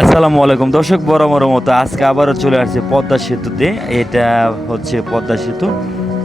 আসসালামু আলাইকুম। দর্শক বরাবর মতো আজকে আবারও চলে আসছে পদ্মা সেতুতে। এটা হচ্ছে পদ্মা সেতু।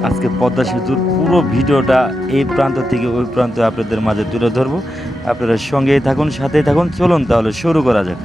আজকে পদ্মা সেতুর পুরো ভিডিওটা এই প্রান্ত থেকে ওই প্রান্ত আপনাদের মাঝে তুলে ধরবো। আপনারা সঙ্গেই থাকুন, সাথেই থাকুন। চলুন তাহলে শুরু করা যাক।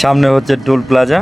সামনে হচ্ছে টোল প্লাজা।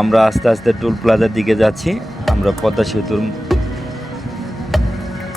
আমরা আস্তে আস্তে টোল প্লাজার দিকে যাচ্ছি। আমরা পদ্মা সেতুর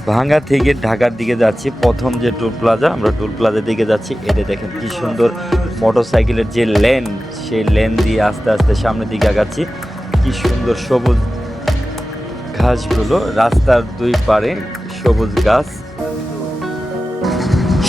ভাঙ্গা থেকে ঢাকার দিকে যাচ্ছি। প্রথম যে টোল প্লাজা আমরা টোল প্লাজার দিকে যাচ্ছি। এটা দেখেন কি সুন্দর মোটর সাইকেলের যে লেন সেই লেন দিয়ে আস্তে আস্তে সামনের দিকে আগাচ্ছি। কি সুন্দর সবুজ ঘাসগুলো, রাস্তার দুই পারে সবুজ গাছ।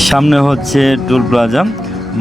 সামনে হচ্ছে টোল প্লাজা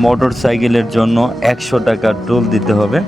মোটর সাইকেলের জন্য একশো টাকা টোল দিতে হবে।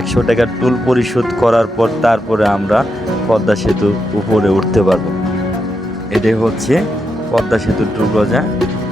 একশো টাকা টোল পরিশোধ করার পর তারপরে আমরা পদ্মা সেতু উপরে উঠতে পারব। এটাই হচ্ছে পদ্মা সেতুর টুকরোজা,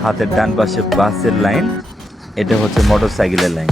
হাতের ডান পাশে বাসের লাইন, এটা হচ্ছে মোটর সাইকেলের লাইন।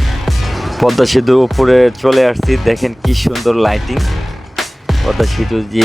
পদ্মা সেতুর উপরে চলে আসছি, দেখেন কি সুন্দর লাইটিং পদ্মা সেতুর যে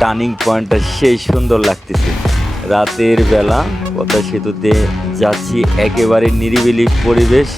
টার্নিং পয়েন্টটা সেই সুন্দর লাগতেছে। রাতের বেলা পদ্মা সেতুতে যাচ্ছি, একেবারে নিরিবিলি পরিবেশ,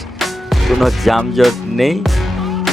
কোনো যানজট নেই।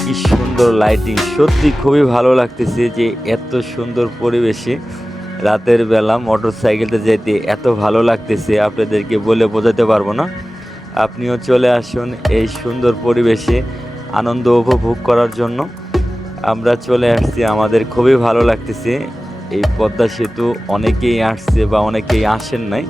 কি সুন্দর লাইটিং সত্যি খুবই ভালো লাগতেছে যে এত সুন্দর পরিবেশে রাতের বেলা মোটর সাইকেলতে যেতে এত ভালো লাগতেছে, আপনাদেরকে বলে বোঝাতে পারব না। আপনিও চলে আসুন এই সুন্দর পরিবেশে আনন্দ উপভোগ করার জন্য। আমরা চলে আসছি, আমাদের খুবই ভালো লাগতেছে। এই পদ্মা সেতু অনেকেই আসছে বা অনেকেই আসেন নাই,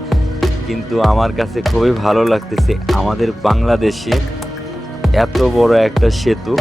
কিন্তু আমার কাছে খুবই ভালো লাগতেছে আমাদের বাংলাদেশে এত বড় একটা সেতু।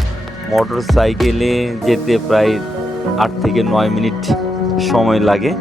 মোটর সাইকেলে যেতে প্রায় আট থেকে নয় মিনিট সময় লাগে।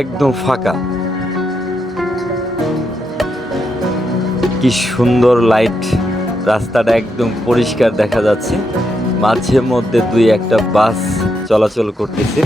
একদম ফাঁকা। কি সুন্দর লাইট রাস্তাটা একদম পরিষ্কার দেখা যাচ্ছে। মাঝে মধ্যে দুই একটা বাস চলাচল করতেছে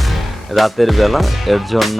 রাতের বেলা। এর জন্য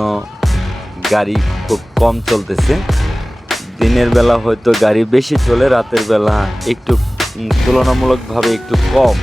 গাড়ি খুব কম চলতেছে। দিনের বেলা হয়তো গাড়ি বেশি চলে, রাতের বেলা একটু তুলনামূলকভাবে একটু কম।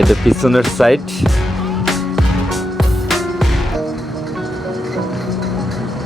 এটা পিছনের সাইড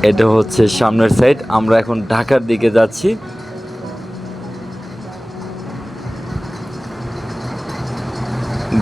এটা হচ্ছে সামনের সাইড আমরা এখন ঢাকার দিকে যাচ্ছি।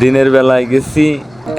দিনের বেলায় গেছি,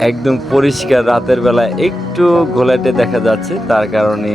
একদম পরিষ্কার রাতের বেলায় একটু ঘোলাটে দেখা যাচ্ছে, তার কারণে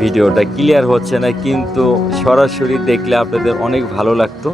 ভিডিওটা ক্লিয়ার হচ্ছে না, কিন্তু সরাসরি দেখলে আপনাদের অনেক ভালো লাগতো।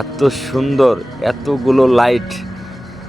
এত সুন্দর, এতগুলো লাইট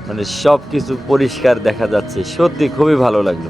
মানে সব কিছু পরিষ্কার দেখা যাচ্ছে। সত্যি খুবই ভালো লাগল।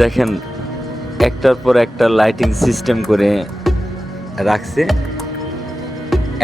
দেখেন, একটার পর একটা লাইটিং সিস্টেম করে রাখছে।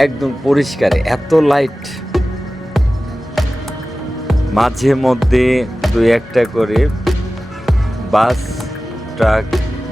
একদম পরিষ্কার, এত লাইট মাঝে মধ্যে দুই একটা করে বাস ট্রাক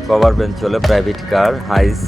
কভার ভ্যান চলে প্রাইভেট কার হাইস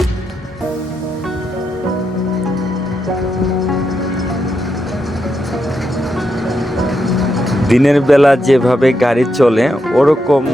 দিনের বেলা যেভাবে গাড়ি চলে, ওরকম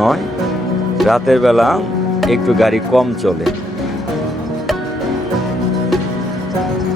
নয়। রাতের বেলা একটু গাড়ি কম চলে।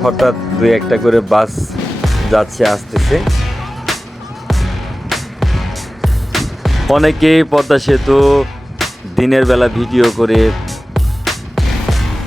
হঠাৎ দুই একটা করে বাস যাচ্ছে, আসতেছে। অনেকেই পদ্মা সেতু দিনের বেলা ভিডিও করে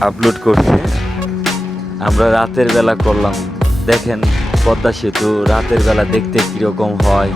আপলোড করছে। আমরা রাতের বেলা করলাম। দেখেন, পদ্মা সেতু, রাতের বেলা দেখতে কীরকম হয়।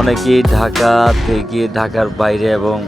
অনেকেই ঢাকা থেকে, ঢাকার বাইরে এবং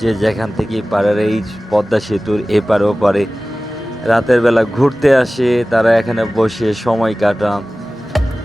যে যেখান থেকে পারে এই পদ্মা সেতুর এপারে ওপারে রাতের বেলা ঘুরতে আসে, তারা এখানে বসে সময় কাটান,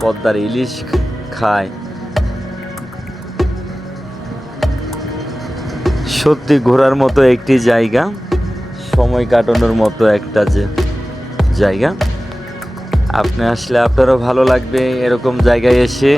পদ্মার ইলিশ খায়। সত্যি ঘোরার মতো একটি জায়গা, সময় কাটানোর মতো একটা যে জায়গা। আপনি আসলে আপনারও ভালো লাগবে এরকম জায়গায় এসে।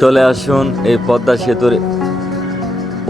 চলে আসুন এই পদ্মা সেতুর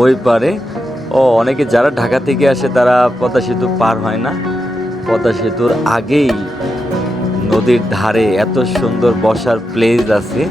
ওই পারে। ও, অনেকে যারা ঢাকা থেকে আসে তারা পদ্মা সেতু পার হয় না। পদ্মা সেতুর আগেই নদীর ধারে এত সুন্দর বসার প্লেস আছে।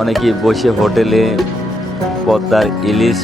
অনেকে বসে হোটেলে পদ্মার ইলিশ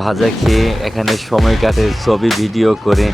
ভাজা খেয়ে এখানে সময় কাটে, ছবি ভিডিও করে।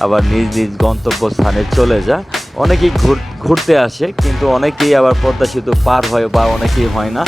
আবার নিজ নিজ গন্তব্যস্থানে চলে যায়। অনেকেই ঘুর- ঘুরতে আসে, কিন্তু অনেকেই আবার পদ্মা সেতু পার হয় বা অনেকেই হয় না।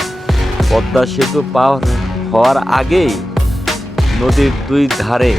পদ্মা সেতু পার হওয়ার আগেই নদীর দুই ধারে,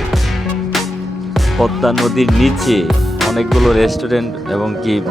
পদ্মা নদীর নিচে অনেকগুলো রেস্টুরেন্ট এবং কি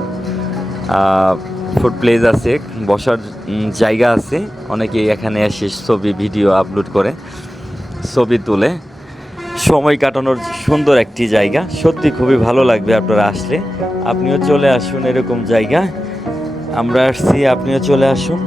ফুড প্লেস আছে, বসার জায়গা আছে। অনেকেই এখানে এসে ছবি, ভিডিও আপলোড করে, ছবি তুলে। সময় কাটানোর সুন্দর একটি জায়গা। সত্যি খুবই ভালো লাগবে আপনারা আসলে। আপনিও চলে আসুন এরকম জায়গা আমরা আসছি, আপনিও চলে আসুন।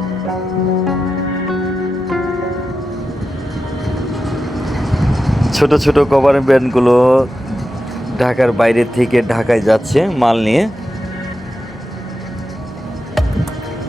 ছোট ছোট কভার ব্যান্ডগুলো ঢাকার বাইরে থেকে ঢাকায় যাচ্ছে মাল নিয়ে।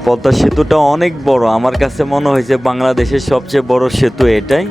পদ্মা সেতুটা অনেক বড়। আমার কাছে মনে হয়েছে বাংলাদেশের সবচেয়ে বড় সেতু এটাই।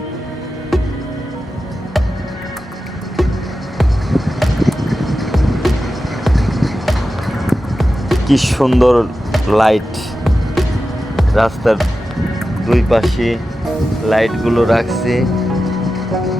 কি সুন্দর লাইট রাস্তার দুই পাশে লাইটগুলো রাখছে।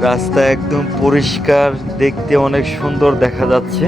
রাস্তা একদম পরিষ্কার, দেখতে অনেক সুন্দর দেখা যাচ্ছে।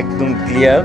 একদম ক্লিয়ার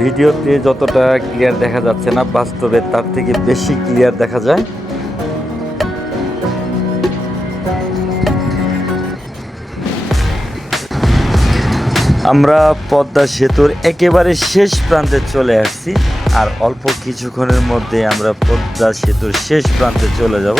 ভিডিওতে যতটা ক্লিয়ার দেখা যাচ্ছে না, বাস্তবে তার থেকে বেশি ক্লিয়ার দেখা যায়। আমরা পদ্মা সেতুর একেবারে শেষ প্রান্তে চলে আসছি। আর অল্প কিছুক্ষণের মধ্যে আমরা পদ্মা সেতুর শেষ প্রান্তে চলে যাব।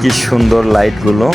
কি সুন্দর লাইটগুলো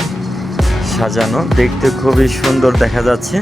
সাজানো, দেখতে খুবই সুন্দর দেখা যাচ্ছে।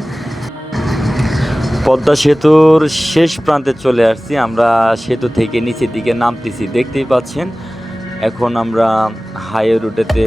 পদ্মা সেতুর শেষ প্রান্তে চলে আসছি। আমরা সেতু থেকে নিচের দিকে নামতেছি, দেখতেই পাচ্ছেন। এখন আমরা হাইওয়ে রুটেতে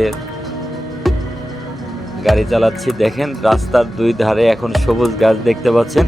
গাড়ি চালাচ্ছি, দেখেন রাস্তার দুই ধারে এখন সবুজ গাছ দেখতে পাচ্ছেন।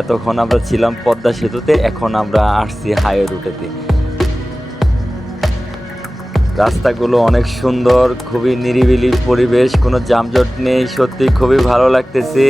এতক্ষণ আমরা ছিলাম পদ্মা সেতুতে, এখন আমরা আসছি হাইওয়ে রুটেতে। রাস্তাগুলো অনেক সুন্দর, খুবই নিরিবিলি পরিবেশ, কোনো যানজট নেই, সত্যি খুবই ভালো লাগতেছে।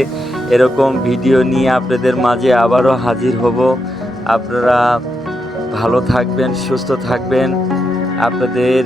এরকম ভিডিও নিয়ে আপনাদের মাঝে আবারও হাজির হব। আপনারা ভালো থাকবেন, সুস্থ থাকবেন। আপনাদের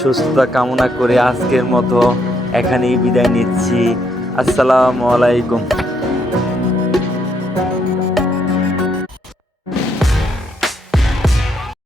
সুস্থতা কামনা করে আজকের মতো এখানেই বিদায় নিচ্ছি। আসসালামু আলাইকুম।